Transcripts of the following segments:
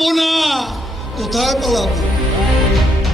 পালাবো না। কোথায় পালাবো?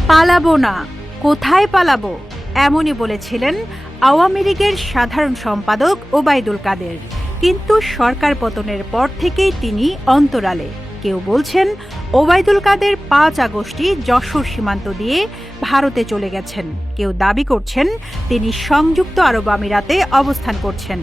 পালাবো না। কোথায় পালাবো? এমনই বলেছিলেন আওয়ামী লীগের সাধারণ সম্পাদক ওবায়দুল কাদের। কিন্তু সরকার পতনের পর থেকেই তিনি অন্তরালে। কেউ বলছেন ওবায়দুল কাদের পাঁচ আগস্টই যশোর সীমান্ত দিয়ে ভারতে চলে গেছেন। কেউ দাবি করছেন তিনি সংযুক্ত আরব আমিরাতে অবস্থান করছেন।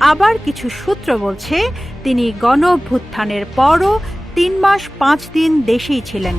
আবার কিছু সূত্র বলছে তিনি গণ অভ্যুত্থানের পরও তিন মাস পাঁচ দিন দেশেই ছিলেন।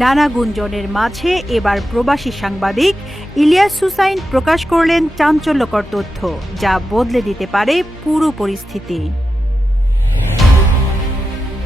নানা গুঞ্জনের মাঝে এবার প্রবাসী সাংবাদিক ইলিয়াস হুসাইন প্রকাশ করলেন চাঞ্চল্যকর তথ্য, যা বদলে দিতে পারে পুরো পরিস্থিতি।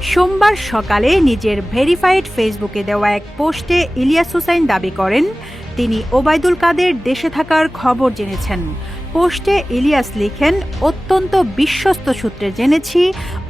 সোমবার সকালে নিজের ভেরিফাইড ফেসবুকে দেওয়া এক পোস্টে ইলিয়াস হুসাইন দাবি করেন, তিনি ওবায়দুল কাদের দেশে থাকার খবর জেনেছেন। পোস্টে ইলিয়াস লিখেন, অত্যন্ত বিশ্বস্ত সূত্রে জেনেছি,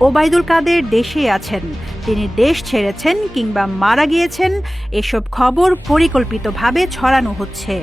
ওবায়দুল কাদের দেশে আছেন। তিনি দেশ ছেড়েছেন কিংবা মারা গিয়েছেন, এসব খবর পরিকল্পিতভাবে ছড়ানো হচ্ছে।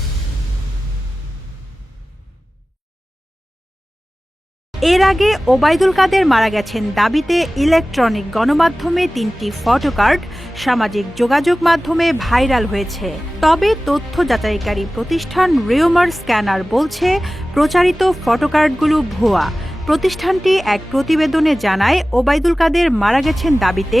এর আগে ওবায়দুল কাদের মারা গেছেন দাবিতে ইলেকট্রনিক গণমাধ্যমে তিনটি ফটোকার্ড সামাজিক যোগাযোগ মাধ্যমে ভাইরাল হয়েছে। তবে তথ্য যাচাইকারী প্রতিষ্ঠান রিওমার স্ক্যানার বলছে, প্রচারিত ফটোকার্ডগুলো ভুয়া। প্রতিষ্ঠানটি এক প্রতিবেদনে জানায়, ওবায়দুল কাদের মারা গেছেন দাবিতে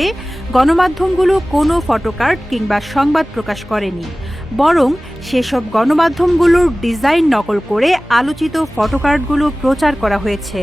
গণমাধ্যমগুলো কোনো ফটোকার্ড কিংবা সংবাদ প্রকাশ করেনি। বরং সেসব গণমাধ্যমগুলোর ডিজাইন নকল করে আলোচিত ফটোকার্ডগুলো প্রচার করা হয়েছে।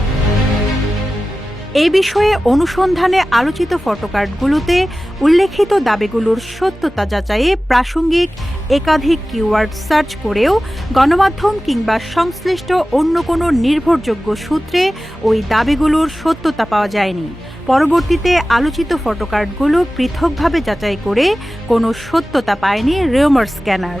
এ বিষয়ে অনুসন্ধানে আলোচিত ফটোকার্ডগুলোতে উল্লেখিত দাবিগুলোর সত্যতা যাচাইয়ে প্রাসঙ্গিক একাধিক কিওয়ার্ড সার্চ করেও গণমাধ্যম কিংবা সংশ্লিষ্ট অন্য কোনো নির্ভরযোগ্য সূত্রে ওই দাবিগুলোর সত্যতা পাওয়া যায়নি। পরবর্তীতে আলোচিত ফটোকার্ডগুলো পৃথকভাবে যাচাই করে কোনো সত্যতা পায়নি রেওমার স্ক্যানার।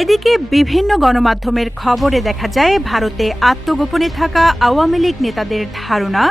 এদিকে বিভিন্ন গণমাধ্যমের খবরে দেখা যায়, ভারতে আত্মগোপনে থাকা আওয়ামী লীগ নেতাদের ধারণা,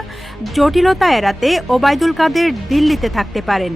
জটিলতা এড়াতে ওবায়দুল কাদের দিল্লিতে থাকতে পারেন।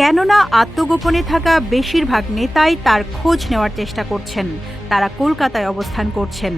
কেননা আত্মগোপনে থাকা বেশিরভাগ নেতাই তার খোঁজ নেওয়ার চেষ্টা করছেন। তারা কলকাতায় অবস্থান করছেন।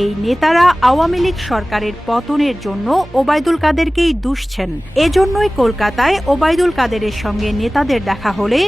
এই নেতারা আওয়ামী লীগ সরকারের পতনের জন্য ওবায়দুল কাদেরকেই দুষছেন। এজন্যই কলকাতায় ওবায়দুল কাদেরের সঙ্গে নেতাদের দেখা হলে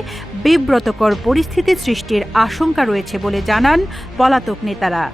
বিব্রতকর পরিস্থিতি সৃষ্টির আশঙ্কা রয়েছে বলে জানান পলাতক নেতারা।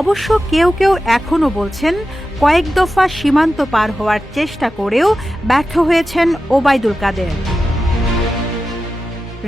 অবশ্য কেউ কেউ এখনও বলছেন, কয়েক দফা সীমান্ত পার হওয়ার চেষ্টা করেও ব্যর্থ হয়েছেন ওবায়দুল কাদের।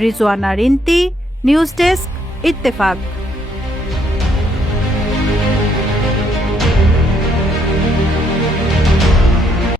Rizwana Rinti news desk Ittefaq.